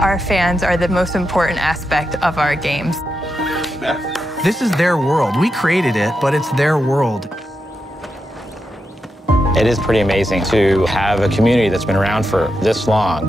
Our fans are the most important aspect of our games. This is their world. We created it, but it's their world. It is pretty amazing to have a community that's been around for this long.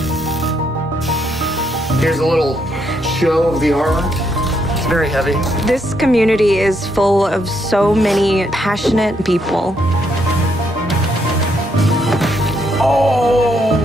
Here's a little show of the armor. It's very heavy. This community is full of so many passionate people. Oh,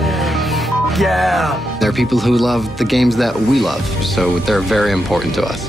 yeah. There are people who love the games that we love, so they're very important to us.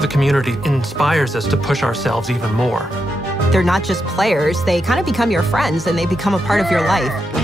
The community inspires us to push ourselves even more. They're not just players, they kind of become your friends and they become a part of your life.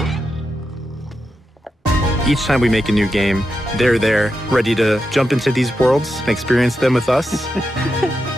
Each time we make a new game, they're there, ready to jump into these worlds and experience them with us.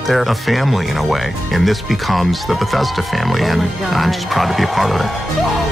they're a family in a way, and this becomes the Bethesda family, oh and I'm just proud to be a part of it. Oh my god!